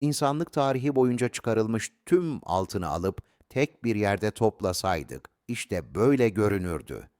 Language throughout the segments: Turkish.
İnsanlık tarihi boyunca çıkarılmış tüm altını alıp tek bir yerde toplasaydık, işte böyle görünürdü.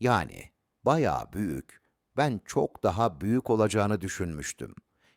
Yani bayağı büyük. Ben çok daha büyük olacağını düşünmüştüm.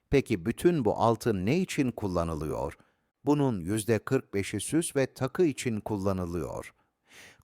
Peki bütün bu altın ne için kullanılıyor? Bunun yüzde 45'i süs ve takı için kullanılıyor.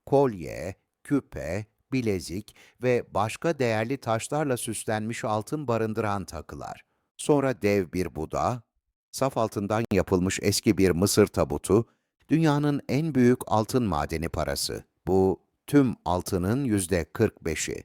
Kolye, küpe, bilezik ve başka değerli taşlarla süslenmiş altın barındıran takılar. Sonra dev bir Buda, saf altından yapılmış eski bir Mısır tabutu, dünyanın en büyük altın madeni parası. Bu tüm altının yüzde 45'i.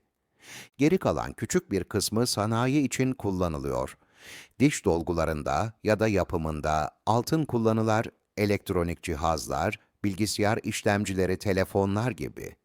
Geri kalan küçük bir kısmı sanayi için kullanılıyor. Diş dolgularında ya da yapımında altın kullanılar, elektronik cihazlar, bilgisayar işlemcileri, telefonlar gibi.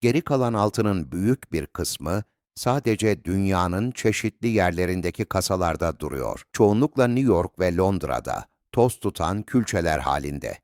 Geri kalan altının büyük bir kısmı sadece dünyanın çeşitli yerlerindeki kasalarda duruyor. Çoğunlukla New York ve Londra'da, toz tutan külçeler halinde.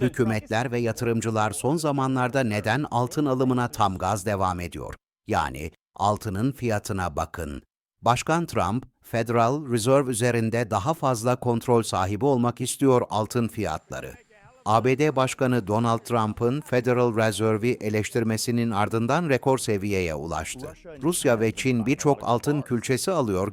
Hükümetler ve yatırımcılar son zamanlarda neden altın alımına tam gaz devam ediyor? Yani altının fiyatına bakın. Başkan Trump, Federal Reserve üzerinde daha fazla kontrol sahibi olmak istiyor altın fiyatları. ABD Başkanı Donald Trump'ın Federal Reserve'i eleştirmesinin ardından rekor seviyeye ulaştı. Rusya ve Çin birçok altın külçesi alıyor,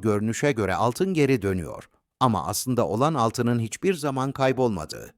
görünüşe göre altın geri dönüyor. Ama aslında olan altının hiçbir zaman kaybolmadığı.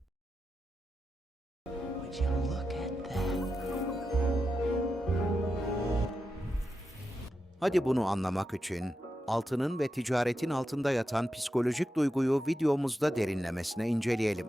Hadi bunu anlamak için altının ve ticaretin altında yatan psikolojik duyguyu videomuzda derinlemesine inceleyelim.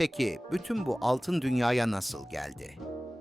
Peki bütün bu altın dünyaya nasıl geldi?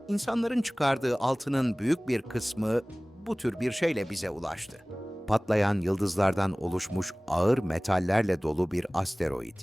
İnsanların çıkardığı altının büyük bir kısmı bu tür bir şeyle bize ulaştı. Patlayan yıldızlardan oluşmuş ağır metallerle dolu bir asteroid.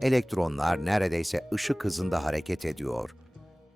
Elektronlar neredeyse ışık hızında hareket ediyor.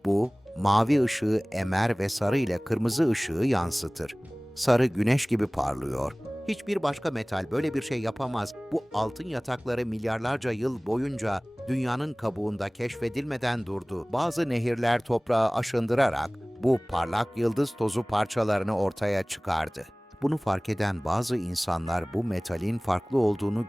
Bu, mavi ışığı emer ve sarı ile kırmızı ışığı yansıtır. Sarı güneş gibi parlıyor. Hiçbir başka metal böyle bir şey yapamaz. Bu altın yatakları milyarlarca yıl boyunca dünyanın kabuğunda keşfedilmeden durdu. Bazı nehirler toprağı aşındırarak bu parlak yıldız tozu parçalarını ortaya çıkardı. Bunu fark eden bazı insanlar bu metalin farklı olduğunu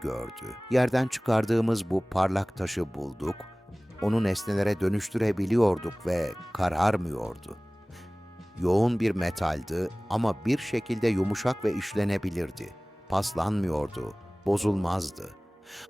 gördü. Yerden çıkardığımız bu parlak taşı bulduk, onu nesnelere dönüştürebiliyorduk ve kararmıyordu. Yoğun bir metaldi ama bir şekilde yumuşak ve işlenebilirdi. Paslanmıyordu, bozulmazdı.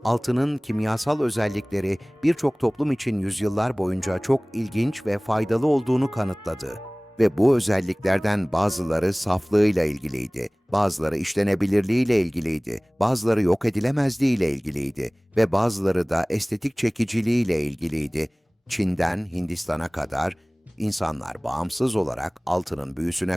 Altının kimyasal özellikleri birçok toplum için yüzyıllar boyunca çok ilginç ve faydalı olduğunu kanıtladı. Ve bu özelliklerden bazıları saflığıyla ilgiliydi, bazıları işlenebilirliğiyle ilgiliydi, bazıları yok edilemezliğiyle ilgiliydi ve bazıları da estetik çekiciliğiyle ilgiliydi. Çin'den Hindistan'a kadar insanlar bağımsız olarak altının büyüsüne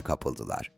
kapıldılar.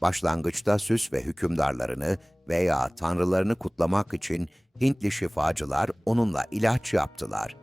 Başlangıçta süs ve hükümdarlarını veya tanrılarını kutlamak için Hintli şifacılar onunla ilaç yaptılar.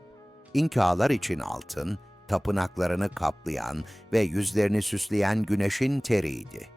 İnkalar için altın, tapınaklarını kaplayan ve yüzlerini süsleyen güneşin teriydi.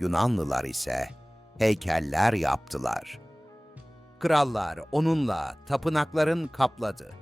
Yunanlılar ise heykeller yaptılar. Krallar onunla tapınakların kapladı.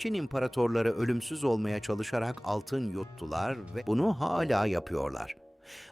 Çin imparatorları ölümsüz olmaya çalışarak altın yuttular ve bunu hala yapıyorlar.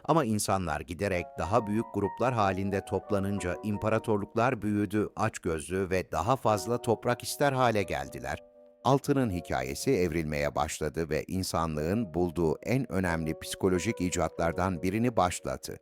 Ama insanlar giderek daha büyük gruplar halinde toplanınca imparatorluklar büyüdü, açgözlü ve daha fazla toprak ister hale geldiler. Altının hikayesi evrilmeye başladı ve insanlığın bulduğu en önemli psikolojik icatlardan birini başlattı.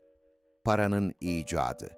Paranın icadı.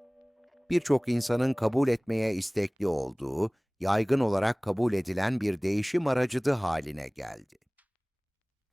Birçok insanın kabul etmeye istekli olduğu, yaygın olarak kabul edilen bir değişim aracıdı haline geldi.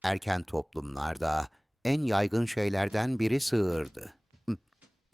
Erken toplumlarda en yaygın şeylerden biri sığırdı.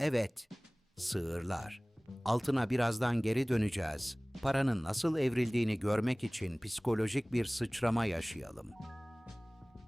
Evet, sığırlar. Altına birazdan geri döneceğiz. Paranın nasıl evrildiğini görmek için psikolojik bir sıçrama yaşayalım.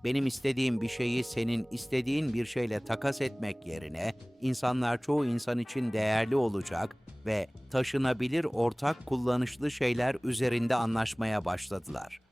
Benim istediğim bir şeyi senin istediğin bir şeyle takas etmek yerine insanlar çoğu insan için değerli olacak ve taşınabilir ortak kullanışlı şeyler üzerinde anlaşmaya başladılar.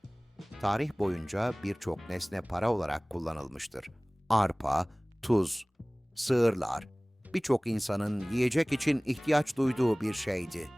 Tarih boyunca birçok nesne para olarak kullanılmıştır. Arpa, tuz, sığırlar, birçok insanın yiyecek için ihtiyaç duyduğu bir şeydi.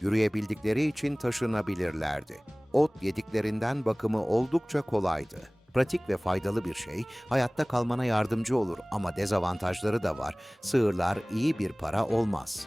Yürüyebildikleri için taşınabilirlerdi. Ot yediklerinden bakımı oldukça kolaydı. Pratik ve faydalı bir şey, hayatta kalmana yardımcı olur ama dezavantajları da var. Sığırlar iyi bir para olmaz.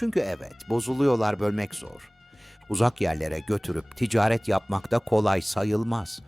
Çünkü evet, bozuluyorlar bölmek zor. Uzak yerlere götürüp ticaret yapmak da kolay sayılmaz.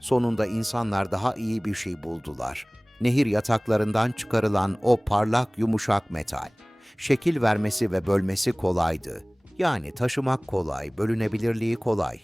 Sonunda insanlar daha iyi bir şey buldular. Nehir yataklarından çıkarılan o parlak yumuşak metal. Şekil vermesi ve bölmesi kolaydı. Yani taşımak kolay, bölünebilirliği kolay.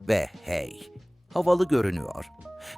Ve hey, havalı görünüyor.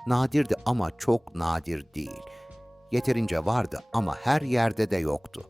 Nadirdi ama çok nadir değil. Yeterince vardı ama her yerde de yoktu.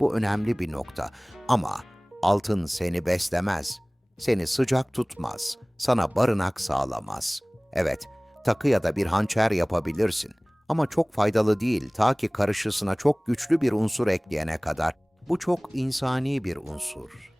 Bu önemli bir nokta ama altın seni beslemez. Seni sıcak tutmaz. Sana barınak sağlamaz. Evet, takı ya da bir hançer yapabilirsin. Ama çok faydalı değil ta ki karışısına çok güçlü bir unsur ekleyene kadar. Bu çok insani bir unsur.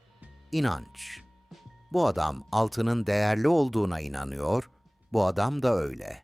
İnanç. Bu adam altının değerli olduğuna inanıyor, bu adam da öyle.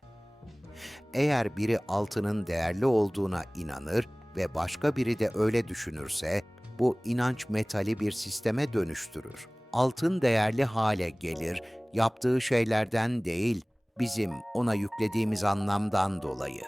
Eğer biri altının değerli olduğuna inanır ve başka biri de öyle düşünürse, bu inanç metali bir sisteme dönüştürür. Altın değerli hale gelir, yaptığı şeylerden değil, bizim ona yüklediğimiz anlamdan dolayı.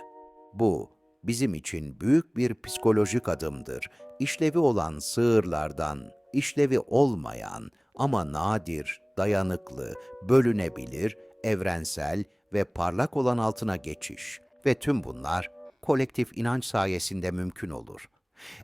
Bu, bizim için büyük bir psikolojik adımdır. İşlevi olan sığırlardan, işlevi olmayan ama nadir, dayanıklı, bölünebilir, evrensel ve parlak olan altına geçiş ve tüm bunlar kolektif inanç sayesinde mümkün olur.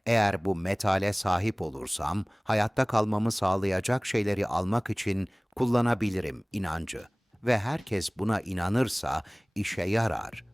Eğer bu metale sahip olursam, hayatta kalmamı sağlayacak şeyleri almak için kullanabilirim inancı ve herkes buna inanırsa işe yarar.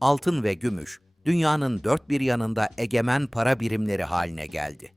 Altın ve gümüş, dünyanın dört bir yanında egemen para birimleri haline geldi.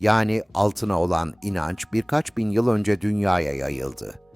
Yani altına olan inanç birkaç bin yıl önce dünyaya yayıldı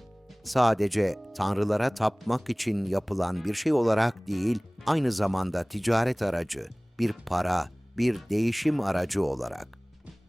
sadece tanrılara tapmak için yapılan bir şey olarak değil, aynı zamanda ticaret aracı, bir para, bir değişim aracı olarak.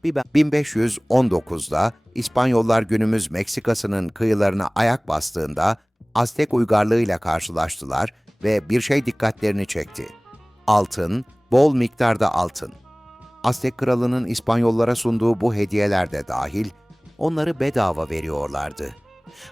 Bir ben- 1519'da İspanyollar günümüz Meksika'sının kıyılarına ayak bastığında Aztek uygarlığıyla karşılaştılar ve bir şey dikkatlerini çekti. Altın, bol miktarda altın. Aztek kralının İspanyollara sunduğu bu hediyeler de dahil, onları bedava veriyorlardı.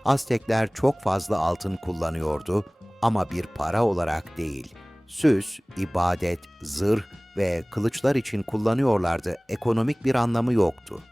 Aztekler çok fazla altın kullanıyordu ama bir para olarak değil. Süs, ibadet, zırh ve kılıçlar için kullanıyorlardı. Ekonomik bir anlamı yoktu.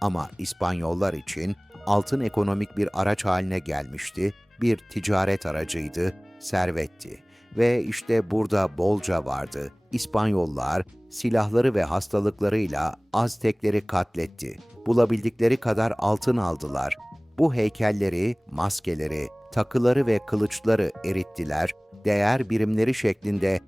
Ama İspanyollar için altın ekonomik bir araç haline gelmişti, bir ticaret aracıydı, servetti. Ve işte burada bolca vardı. İspanyollar silahları ve hastalıklarıyla Aztekleri katletti. Bulabildikleri kadar altın aldılar. Bu heykelleri, maskeleri, takıları ve kılıçları erittiler, değer birimleri şeklinde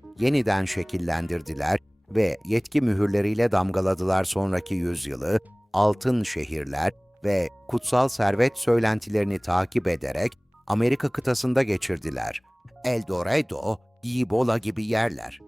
yeniden şekillendirdiler ve yetki mühürleriyle damgaladılar sonraki yüzyılı, altın şehirler ve kutsal servet söylentilerini takip ederek Amerika kıtasında geçirdiler. El Dorado, Gibola gibi yerler.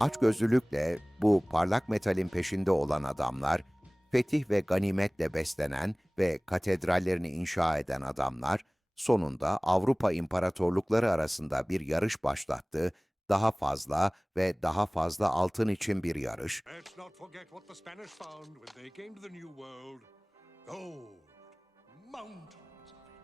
Açgözlülükle bu parlak metalin peşinde olan adamlar, fetih ve ganimetle beslenen ve katedrallerini inşa eden adamlar, sonunda Avrupa imparatorlukları arasında bir yarış başlattı, daha fazla ve daha fazla altın için bir yarış.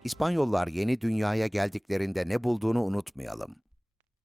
İspanyollar yeni dünyaya geldiklerinde ne bulduğunu unutmayalım.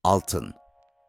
Altın.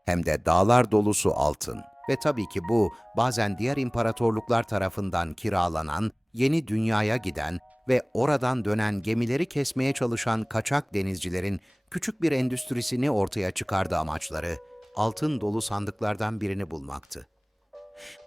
Hem de dağlar dolusu altın. Ve tabii ki bu bazen diğer imparatorluklar tarafından kiralanan, yeni dünyaya giden ve oradan dönen gemileri kesmeye çalışan kaçak denizcilerin küçük bir endüstrisini ortaya çıkardı amaçları. Altın dolu sandıklardan birini bulmaktı.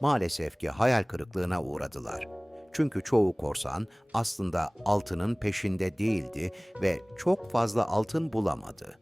Maalesef ki hayal kırıklığına uğradılar. Çünkü çoğu korsan aslında altının peşinde değildi ve çok fazla altın bulamadı.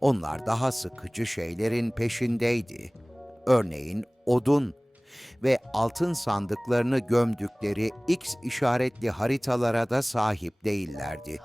Onlar daha sıkıcı şeylerin peşindeydi. Örneğin odun ve altın sandıklarını gömdükleri X işaretli haritalara da sahip değillerdi.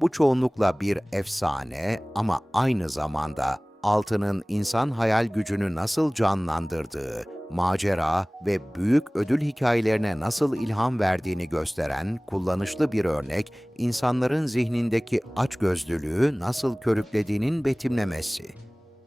Bu çoğunlukla bir efsane ama aynı zamanda altının insan hayal gücünü nasıl canlandırdığı, macera ve büyük ödül hikayelerine nasıl ilham verdiğini gösteren kullanışlı bir örnek, insanların zihnindeki açgözlülüğü nasıl körüklediğinin betimlemesi.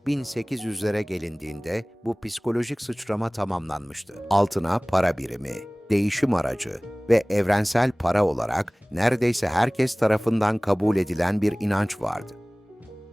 1800'lere gelindiğinde bu psikolojik sıçrama tamamlanmıştı. Altına para birimi, değişim aracı ve evrensel para olarak neredeyse herkes tarafından kabul edilen bir inanç vardı.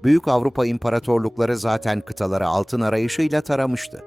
Büyük Avrupa imparatorlukları zaten kıtaları altın arayışıyla taramıştı.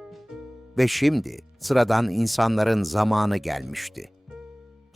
Ve şimdi sıradan insanların zamanı gelmişti.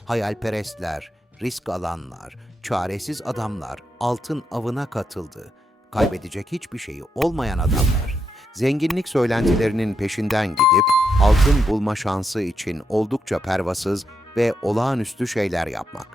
Hayalperestler, risk alanlar, çaresiz adamlar altın avına katıldı. Kaybedecek hiçbir şeyi olmayan adamlar. Zenginlik söylentilerinin peşinden gidip altın bulma şansı için oldukça pervasız ve olağanüstü şeyler yapmak.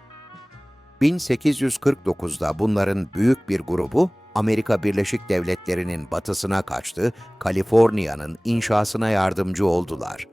1849'da bunların büyük bir grubu Amerika Birleşik Devletleri'nin batısına kaçtı, Kaliforniya'nın inşasına yardımcı oldular.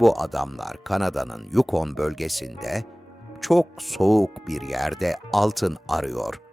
Bu adamlar Kanada'nın Yukon bölgesinde çok soğuk bir yerde altın arıyor.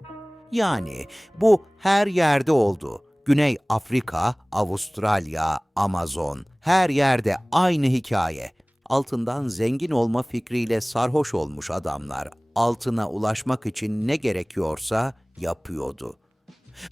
Yani bu her yerde oldu. Güney Afrika, Avustralya, Amazon, her yerde aynı hikaye. Altından zengin olma fikriyle sarhoş olmuş adamlar altına ulaşmak için ne gerekiyorsa yapıyordu.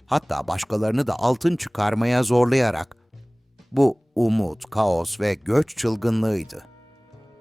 Hatta başkalarını da altın çıkarmaya zorlayarak. Bu umut, kaos ve göç çılgınlığıydı.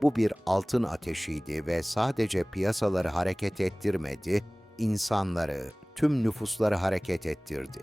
Bu bir altın ateşiydi ve sadece piyasaları hareket ettirmedi, insanları, tüm nüfusları hareket ettirdi.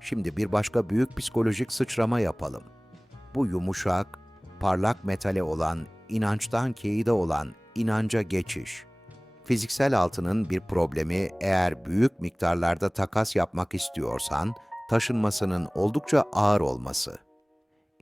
Şimdi bir başka büyük psikolojik sıçrama yapalım. Bu yumuşak, parlak metale olan, inançtan keyide olan inanca geçiş. Fiziksel altının bir problemi eğer büyük miktarlarda takas yapmak istiyorsan, taşınmasının oldukça ağır olması.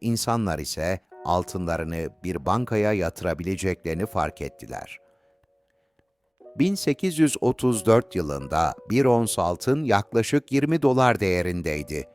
İnsanlar ise altınlarını bir bankaya yatırabileceklerini fark ettiler. 1834 yılında bir ons altın yaklaşık 20 dolar değerindeydi.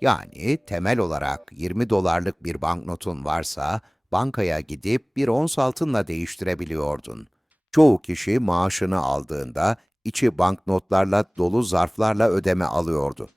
Yani temel olarak 20 dolarlık bir banknotun varsa bankaya gidip bir ons altınla değiştirebiliyordun. Çoğu kişi maaşını aldığında içi banknotlarla dolu zarflarla ödeme alıyordu.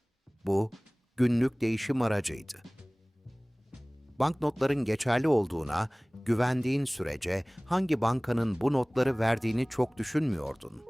Bu günlük değişim aracıydı. Banknotların geçerli olduğuna güvendiğin sürece hangi bankanın bu notları verdiğini çok düşünmüyordun.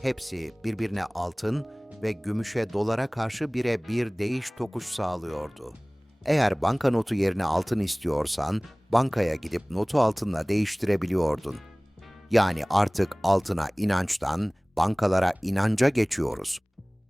Hepsi birbirine altın ve gümüşe dolara karşı bire bir değiş tokuş sağlıyordu. Eğer bankanotu yerine altın istiyorsan, bankaya gidip notu altınla değiştirebiliyordun. Yani artık altına inançtan bankalara inanca geçiyoruz.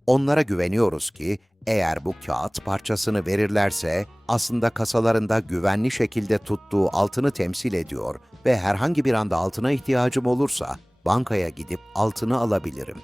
Onlara güveniyoruz ki eğer bu kağıt parçasını verirlerse aslında kasalarında güvenli şekilde tuttuğu altını temsil ediyor ve herhangi bir anda altına ihtiyacım olursa bankaya gidip altını alabilirim.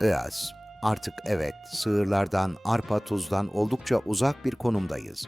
Iyaz, artık evet sığırlardan, arpa tuzdan oldukça uzak bir konumdayız.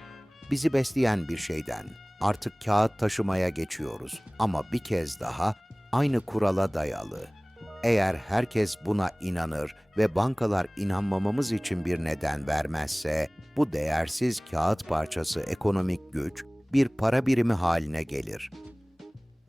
Bizi besleyen bir şeyden artık kağıt taşımaya geçiyoruz ama bir kez daha aynı kurala dayalı. Eğer herkes buna inanır ve bankalar inanmamamız için bir neden vermezse, bu değersiz kağıt parçası ekonomik güç bir para birimi haline gelir.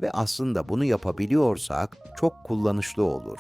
Ve aslında bunu yapabiliyorsak çok kullanışlı olur.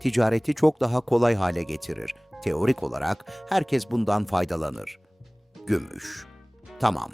Ticareti çok daha kolay hale getirir. Teorik olarak herkes bundan faydalanır. Gümüş. Tamam.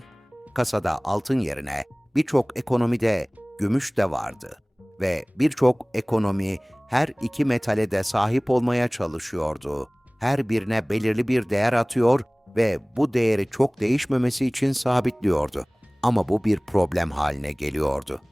Kasada altın yerine birçok ekonomide gümüş de vardı ve birçok ekonomi her iki metale de sahip olmaya çalışıyordu. Her birine belirli bir değer atıyor ve bu değeri çok değişmemesi için sabitliyordu. Ama bu bir problem haline geliyordu.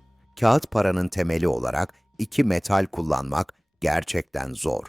Kağıt paranın temeli olarak iki metal kullanmak gerçekten zor.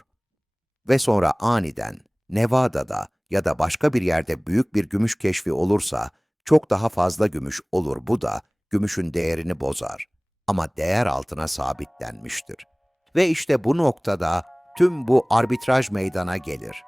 Ve sonra aniden Nevada'da ya da başka bir yerde büyük bir gümüş keşfi olursa çok daha fazla gümüş olur bu da gümüşün değerini bozar ama değer altına sabitlenmiştir. Ve işte bu noktada tüm bu arbitraj meydana gelir.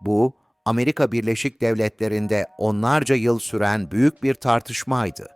Bu, Amerika Birleşik Devletleri'nde onlarca yıl süren büyük bir tartışmaydı.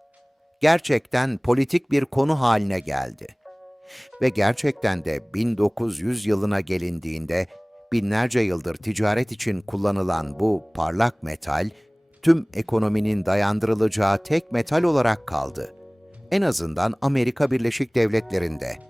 Gerçekten politik bir konu haline geldi. Ve gerçekten de 1900 yılına gelindiğinde binlerce yıldır ticaret için kullanılan bu parlak metal, tüm ekonominin dayandırılacağı tek metal olarak kaldı. En azından Amerika Birleşik Devletleri'nde.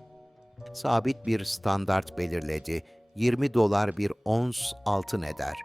Sabit bir standart belirledi. 20 dolar bir ons altın eder.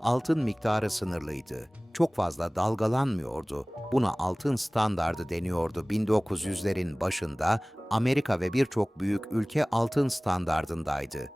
Altın miktarı sınırlıydı. Çok fazla dalgalanmıyordu. Buna altın standardı deniyordu 1900'lerin başında. Amerika ve birçok büyük ülke altın standardındaydı.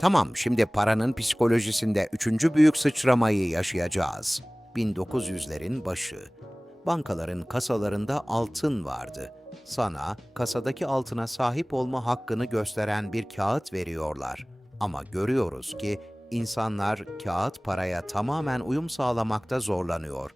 Tamam, şimdi paranın psikolojisinde üçüncü büyük sıçramayı yaşayacağız. 1900'lerin başı. Bankaların kasalarında altın vardı. Sana kasadaki altına sahip olma hakkını gösteren bir kağıt veriyorlar. Ama görüyoruz ki insanlar kağıt paraya tamamen uyum sağlamakta zorlanıyor.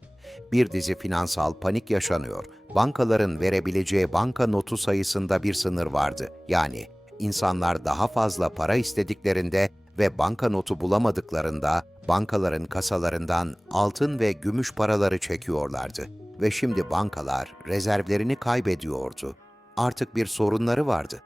Bir dizi finansal panik yaşanıyor. Bankaların verebileceği banka notu sayısında bir sınır vardı. Yani insanlar daha fazla para istediklerinde ve banka notu bulamadıklarında bankaların kasalarından altın ve gümüş paraları çekiyorlardı. Ve şimdi bankalar rezervlerini kaybediyordu. Artık bir sorunları vardı.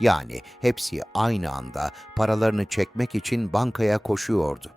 Yani hepsi aynı anda paralarını çekmek için bankaya koşuyordu.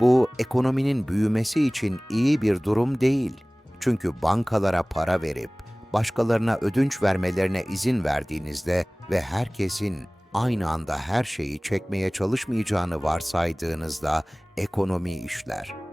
Bu ekonominin büyümesi için iyi bir durum değil. Çünkü bankalara para verip başkalarına ödünç vermelerine izin verdiğinizde ve herkesin aynı anda her şeyi çekmeye çalışmayacağını varsaydığınızda ekonomi işler.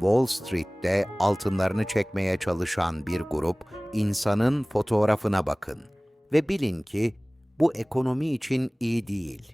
Wall Street'te altınlarını çekmeye çalışan bir grup insanın fotoğrafına bakın ve bilin ki bu ekonomi için iyi değil.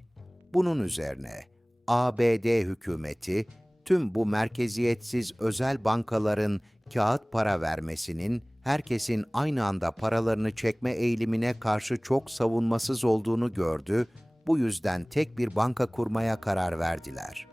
Bunun üzerine ABD hükümeti tüm bu merkeziyetsiz özel bankaların kağıt para vermesinin herkesin aynı anda paralarını çekme eğilimine karşı çok savunmasız olduğunu gördü. Bu yüzden tek bir banka kurmaya karar verdiler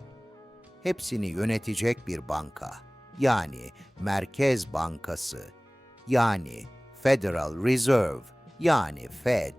hepsini yönetecek bir banka. Yani Merkez Bankası. Yani Federal Reserve. Yani Fed.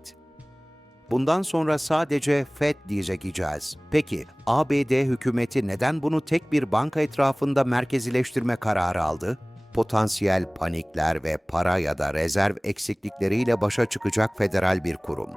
Bundan sonra sadece Fed diyeceğiz. Peki ABD hükümeti neden bunu tek bir banka etrafında merkezileştirme kararı aldı? Potansiyel panikler ve para ya da rezerv eksiklikleriyle başa çıkacak federal bir kurum.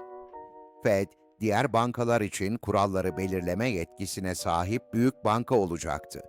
Fed, diğer bankalar için kuralları belirleme yetkisine sahip büyük banka olacaktı.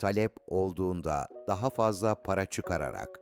Talep olduğunda daha fazla para çıkararak.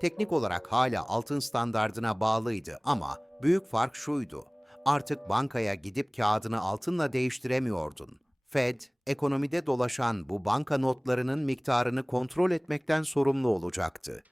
Teknik olarak hala altın standardına bağlıydı ama büyük fark şuydu. Artık bankaya gidip kağıdını altınla değiştiremiyordun. Fed, ekonomide dolaşan bu banka notlarının miktarını kontrol etmekten sorumlu olacaktı.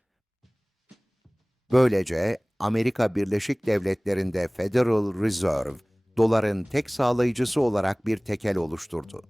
Böylece Amerika Birleşik Devletleri'nde Federal Reserve, doların tek sağlayıcısı olarak bir tekel oluşturdu.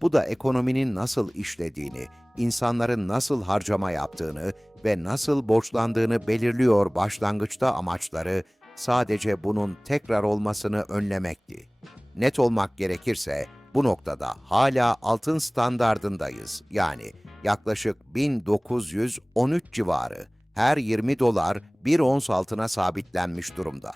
Bu da ekonominin nasıl işlediğini, insanların nasıl harcama yaptığını ve nasıl borçlandığını belirliyor başlangıçta amaçları sadece bunun tekrar olmasını önlemekti. Net olmak gerekirse bu noktada hala altın standardındayız. Yani yaklaşık 1913 civarı her 20 dolar bir ons altına sabitlenmiş durumda.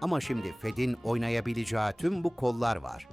Ama şimdi Fed'in oynayabileceği tüm bu kollar var.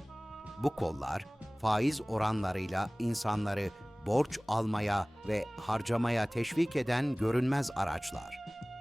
Bu kollar faiz oranlarıyla insanları borç almaya ve harcamaya teşvik eden görünmez araçlar.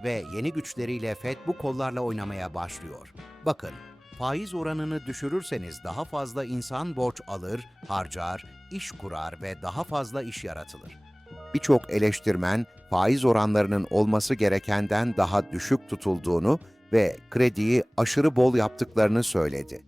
Ve yeni güçleriyle Fed bu kollarla oynamaya başlıyor. Bakın, faiz oranını düşürürseniz daha fazla insan borç alır, harcar, iş kurar ve daha fazla iş yaratılır. Birçok eleştirmen faiz oranlarının olması gerekenden daha düşük tutulduğunu ve krediyi aşırı bol yaptıklarını söyledi.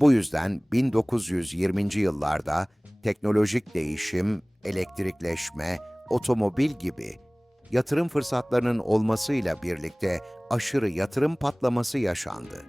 Bu yüzden 1920. yıllarda teknolojik değişim, elektrikleşme, otomobil gibi yatırım fırsatlarının olmasıyla birlikte aşırı yatırım patlaması yaşandı.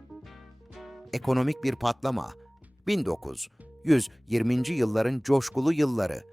Ekonomik bir patlama. 1920. yılların coşkulu yılları.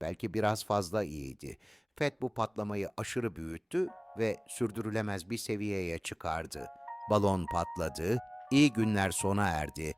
Belki biraz fazla iyiydi. FED bu patlamayı aşırı büyüttü ve sürdürülemez bir seviyeye çıkardı. Balon patladı, iyi günler sona erdi.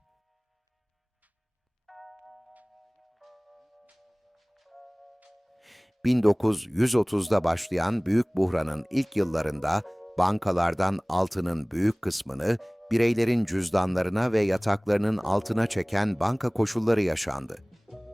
...1930'da başlayan büyük buhranın ilk yıllarında bankalardan altının büyük kısmını bireylerin cüzdanlarına ve yataklarının altına çeken banka koşulları yaşandı.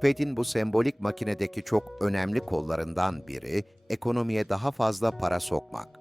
Fed'in bu sembolik makinedeki çok önemli kollarından biri ekonomiye daha fazla para sokmak.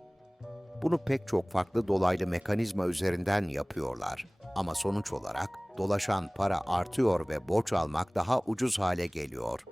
Bunu pek çok farklı dolaylı mekanizma üzerinden yapıyorlar. Ama sonuç olarak dolaşan para artıyor ve borç almak daha ucuz hale geliyor.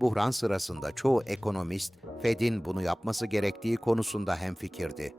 Buhran sırasında çoğu ekonomist Fed'in bunu yapması gerektiği konusunda hemfikirdi.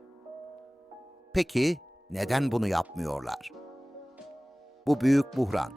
Peki neden bunu yapmıyorlar? Bu büyük buhran.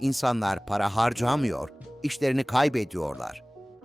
İnsanlar para harcamıyor, işlerini kaybediyorlar.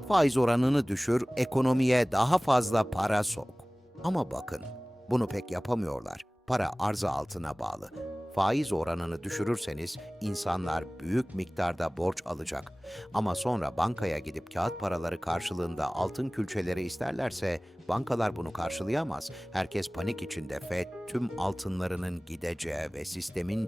Faiz oranını düşür, ekonomiye daha fazla para sok. Ama bakın, bunu pek yapamıyorlar. Para arzı altına bağlı. Faiz oranını düşürürseniz insanlar büyük miktarda borç alacak. Ama sonra bankaya gidip kağıt paraları karşılığında altın külçeleri isterlerse bankalar bunu karşılayamaz. Herkes panik içinde Fed tüm altınlarının gideceği ve sistemin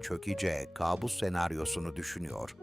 çökeceği kabus senaryosunu düşünüyor.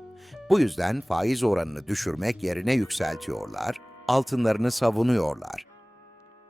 Bu yüzden faiz oranını düşürmek yerine yükseltiyorlar altınlarını savunuyorlar.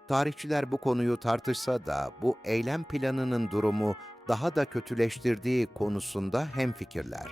Tarihçiler bu konuyu tartışsa da bu eylem planının durumu daha da kötüleştirdiği konusunda hemfikirler.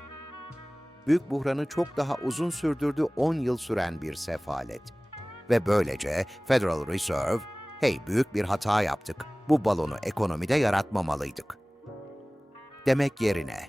Büyük buhranı çok daha uzun sürdürdü 10 yıl süren bir sefalet. Ve böylece Federal Reserve, hey büyük bir hata yaptık, bu balonu ekonomide yaratmamalıydık. Demek yerine,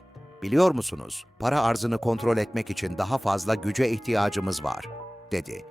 biliyor musunuz, para arzını kontrol etmek için daha fazla güce ihtiyacımız var, dedi.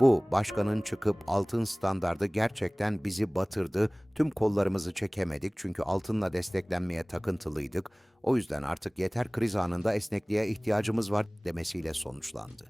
Bu başkanın çıkıp altın standardı gerçekten bizi batırdı. Tüm kollarımızı çekemedik çünkü altınla desteklenmeye takıntılıydık. O yüzden artık yeter kriz anında esnekliğe ihtiyacımız var demesiyle sonuçlandı.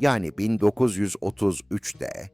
Yani 1933'te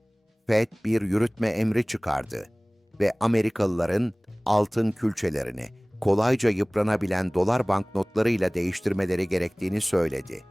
FED bir yürütme emri çıkardı ve Amerikalıların altın külçelerini kolayca yıpranabilen dolar banknotlarıyla değiştirmeleri gerektiğini söyledi.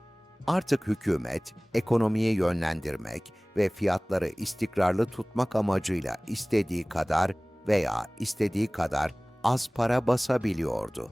Artık hükümet ekonomiyi yönlendirmek ve fiyatları istikrarlı tutmak amacıyla istediği kadar veya istediği kadar az para basabiliyordu.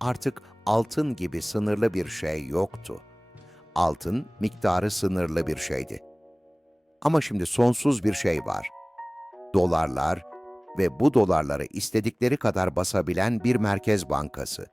Artık altın gibi sınırlı bir şey yoktu. Altın miktarı sınırlı bir şeydi. Ama şimdi sonsuz bir şey var. Dolarlar ve bu dolarları istedikleri kadar basabilen bir merkez bankası.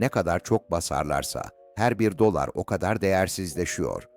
Ne kadar çok basarlarsa her bir dolar o kadar değersizleşiyor.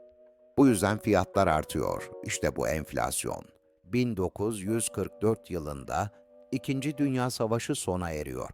Bu yüzden fiyatlar artıyor. İşte bu enflasyon. 1944 yılında İkinci Dünya Savaşı sona eriyor.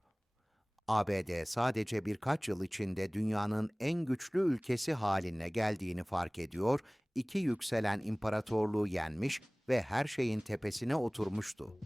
ABD sadece birkaç yıl içinde dünyanın en güçlü ülkesi haline geldiğini fark ediyor, iki yükselen imparatorluğu yenmiş ve her şeyin tepesine oturmuştu.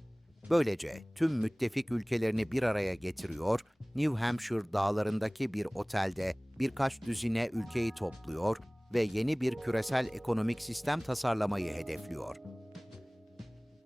Böylece tüm müttefik ülkelerini bir araya getiriyor, New Hampshire dağlarındaki bir otelde birkaç düzine ülkeyi topluyor ve yeni bir küresel ekonomik sistem tasarlamayı hedefliyor.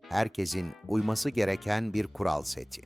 Herkesin uyması gereken bir kural seti.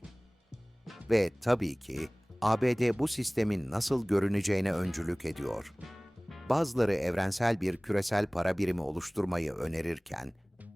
Ve tabii ki ABD bu sistemin nasıl görüneceğine öncülük ediyor. Bazıları evrensel bir küresel para birimi oluşturmayı önerirken,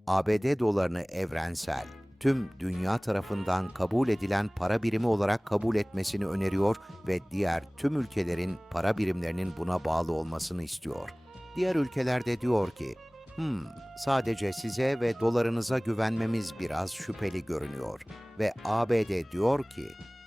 ABD dolarını evrensel, tüm dünya tarafından kabul edilen para birimi olarak kabul etmesini öneriyor ve diğer tüm ülkelerin para birimlerinin buna bağlı olmasını istiyor. Diğer ülkeler de diyor ki, hmm, sadece size ve dolarınıza güvenmemiz biraz şüpheli görünüyor. Ve ABD diyor ki,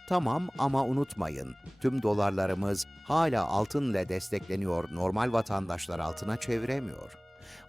tamam ama unutmayın, tüm dolarlarımız hala altınla destekleniyor, normal vatandaşlar altına çeviremiyor.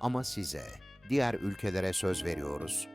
Ama size, diğer ülkelere söz veriyoruz.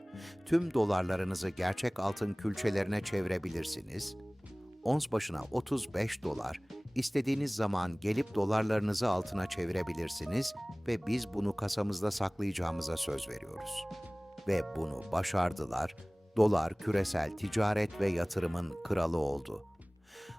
Tüm dolarlarınızı gerçek altın külçelerine çevirebilirsiniz. Ons başına 35 dolar, istediğiniz zaman gelip dolarlarınızı altına çevirebilirsiniz ve biz bunu kasamızda saklayacağımıza söz veriyoruz. Ve bunu başardılar. Dolar küresel ticaret ve yatırımın kralı oldu.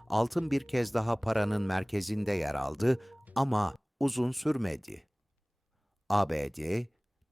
Altın bir kez daha paranın merkezinde yer aldı ama uzun sürmedi. ABD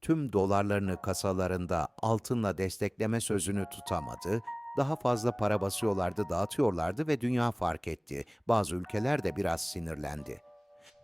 tüm dolarlarını kasalarında altınla destekleme sözünü tutamadı, daha fazla para basıyorlardı, dağıtıyorlardı ve dünya fark etti. Bazı ülkeler de biraz sinirlendi.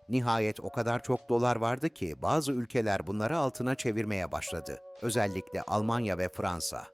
Nihayet o kadar çok dolar vardı ki bazı ülkeler bunları altına çevirmeye başladı. Özellikle Almanya ve Fransa.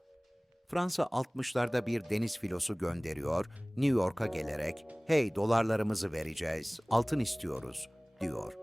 Fransa 60'larda bir deniz filosu gönderiyor, New York'a gelerek "Hey dolarlarımızı vereceğiz, altın istiyoruz." diyor.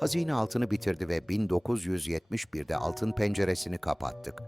Hazine altını bitirdi ve 1971'de altın penceresini kapattık.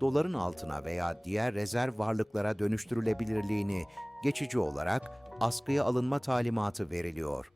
Doların altına veya diğer rezerv varlıklara dönüştürülebilirliğini geçici olarak askıya alınma talimatı veriliyor.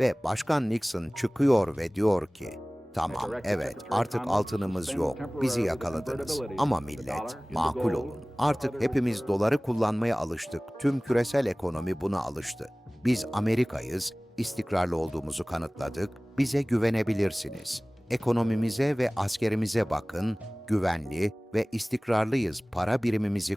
Ve Başkan Nixon çıkıyor ve diyor ki, Tamam, evet, artık altınımız yok, bizi yakaladınız. Ama millet, makul olun. Artık hepimiz doları kullanmaya alıştık. Tüm küresel ekonomi buna alıştı. Biz Amerika'yız, istikrarlı olduğumuzu kanıtladık, bize güvenebilirsiniz. Ekonomimize ve askerimize bakın, güvenli ve istikrarlıyız para birimimizi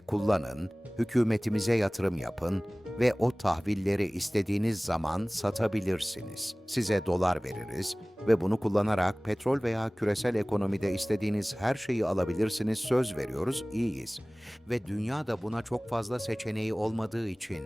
kullanın, hükümetimize yatırım yapın ve o tahvilleri istediğiniz zaman satabilirsiniz. Size dolar veririz ve bunu kullanarak petrol veya küresel ekonomide istediğiniz her şeyi alabilirsiniz söz veriyoruz, iyiyiz. Ve dünya da buna çok fazla seçeneği olmadığı için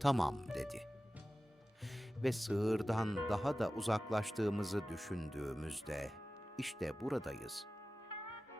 tamam dedi ve sığırdan daha da uzaklaştığımızı düşündüğümüzde işte buradayız.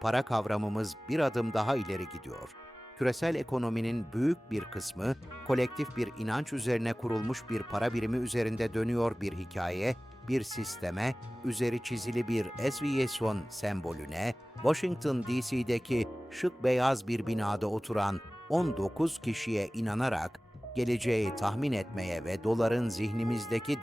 Para kavramımız bir adım daha ileri gidiyor. Küresel ekonominin büyük bir kısmı kolektif bir inanç üzerine kurulmuş bir para birimi üzerinde dönüyor bir hikaye bir sisteme, üzeri çizili bir SVS-1 sembolüne, Washington DC'deki şık beyaz bir binada oturan 19 kişiye inanarak geleceği tahmin etmeye ve doların zihnimizdeki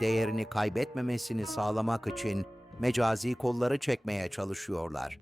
değerini kaybetmemesini sağlamak için mecazi kolları çekmeye çalışıyorlar.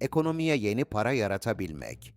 Ekonomiye yeni para yaratabilmek,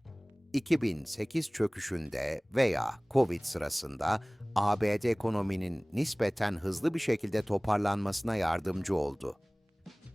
2008 çöküşünde veya Covid sırasında ABD ekonominin nispeten hızlı bir şekilde toparlanmasına yardımcı oldu.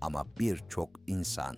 Ama birçok insan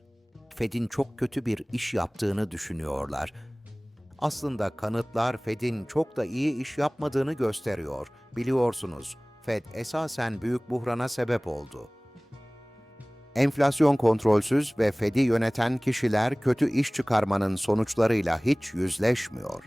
Fed'in çok kötü bir iş yaptığını düşünüyorlar. Aslında kanıtlar Fed'in çok da iyi iş yapmadığını gösteriyor. Biliyorsunuz, Fed esasen büyük buhrana sebep oldu. Enflasyon kontrolsüz ve Fed'i yöneten kişiler kötü iş çıkarmanın sonuçlarıyla hiç yüzleşmiyor.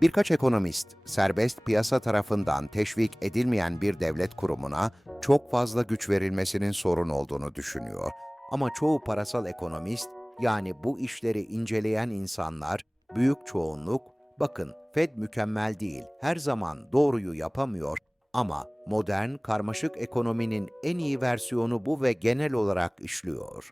Birkaç ekonomist, serbest piyasa tarafından teşvik edilmeyen bir devlet kurumuna çok fazla güç verilmesinin sorun olduğunu düşünüyor. Ama çoğu parasal ekonomist, yani bu işleri inceleyen insanlar, büyük çoğunluk, bakın Fed mükemmel değil, her zaman doğruyu yapamıyor ama modern, karmaşık ekonominin en iyi versiyonu bu ve genel olarak işliyor,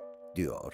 diyor.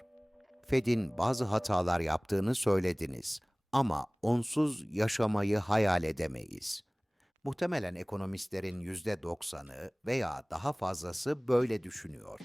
Fed'in bazı hatalar yaptığını söylediniz ama onsuz yaşamayı hayal edemeyiz. Muhtemelen ekonomistlerin yüzde doksanı veya daha fazlası böyle düşünüyor.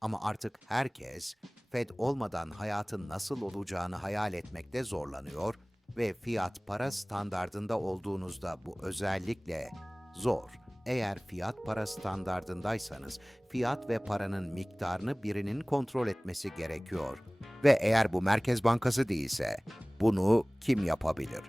Ama artık herkes Fed olmadan hayatın nasıl olacağını hayal etmekte zorlanıyor ve fiyat para standardında olduğunuzda bu özellikle zor. Eğer fiyat para standardındaysanız fiyat ve paranın miktarını birinin kontrol etmesi gerekiyor. Ve eğer bu Merkez Bankası değilse bunu kim yapabilir?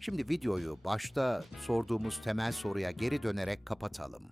Şimdi videoyu başta sorduğumuz temel soruya geri dönerek kapatalım.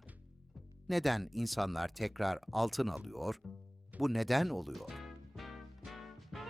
Neden insanlar tekrar altın alıyor? Bu neden oluyor?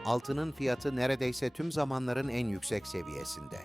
Altının fiyatı neredeyse tüm zamanların en yüksek seviyesinde.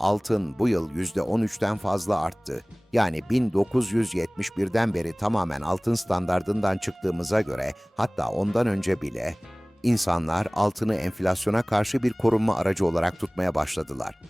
Altın bu yıl %13'ten fazla arttı. Yani 1971'den beri tamamen altın standardından çıktığımıza göre hatta ondan önce bile insanlar altını enflasyona karşı bir korunma aracı olarak tutmaya başladılar.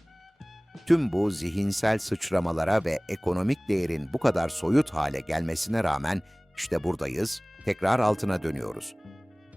Tüm bu zihinsel sıçramalara ve ekonomik değerin bu kadar soyut hale gelmesine rağmen işte buradayız, tekrar altına dönüyoruz.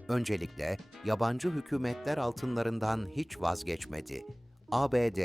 Öncelikle yabancı hükümetler altınlarından hiç vazgeçmedi. ABD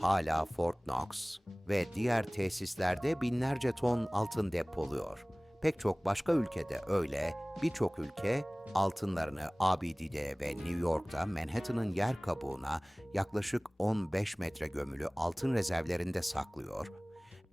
hala Fort Knox ve diğer tesislerde binlerce ton altın depoluyor. Pek çok başka ülkede öyle, birçok ülke altınlarını ABD'de ve New York'ta Manhattan'ın yer kabuğuna yaklaşık 15 metre gömülü altın rezervlerinde saklıyor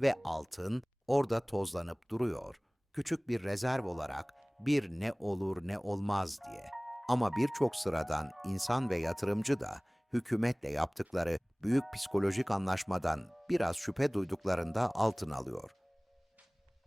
ve altın orada tozlanıp duruyor. Küçük bir rezerv olarak bir ne olur ne olmaz diye. Ama birçok sıradan insan ve yatırımcı da hükümetle yaptıkları büyük psikolojik anlaşmadan biraz şüphe duyduklarında altın alıyor.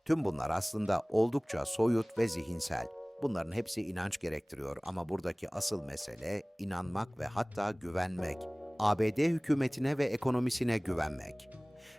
Tüm bunlar aslında oldukça soyut ve zihinsel. Bunların hepsi inanç gerektiriyor ama buradaki asıl mesele inanmak ve hatta güvenmek. ABD hükümetine ve ekonomisine güvenmek.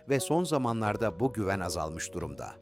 Ve son zamanlarda bu güven azalmış durumda.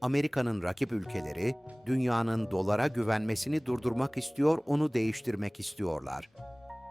Amerika'nın rakip ülkeleri dünyanın dolara güvenmesini durdurmak istiyor, onu değiştirmek istiyorlar.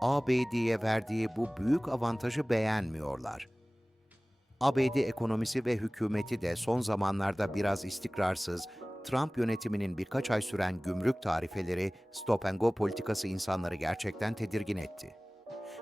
ABD'ye verdiği bu büyük avantajı beğenmiyorlar. ABD ekonomisi ve hükümeti de son zamanlarda biraz istikrarsız, Trump yönetiminin birkaç ay süren gümrük tarifeleri, stop and go politikası insanları gerçekten tedirgin etti.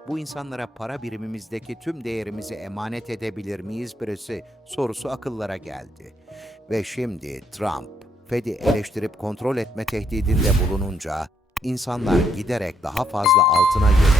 Bu insanlara para birimimizdeki tüm değerimizi emanet edebilir miyiz birisi sorusu akıllara geldi. Ve şimdi Trump, Fed'i eleştirip kontrol etme tehdidinde bulununca insanlar giderek daha fazla altına yöneliyor.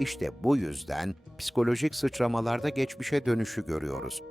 İşte bu yüzden psikolojik sıçramalarda geçmişe dönüşü görüyoruz.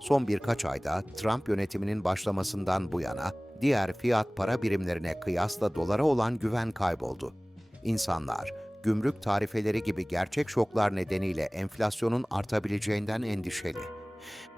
Son birkaç ayda Trump yönetiminin başlamasından bu yana diğer fiyat para birimlerine kıyasla dolara olan güven kayboldu. İnsanlar gümrük tarifeleri gibi gerçek şoklar nedeniyle enflasyonun artabileceğinden endişeli.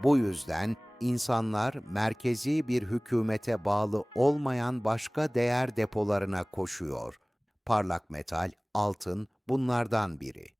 Bu yüzden insanlar merkezi bir hükümete bağlı olmayan başka değer depolarına koşuyor. Parlak metal, altın bunlardan biri.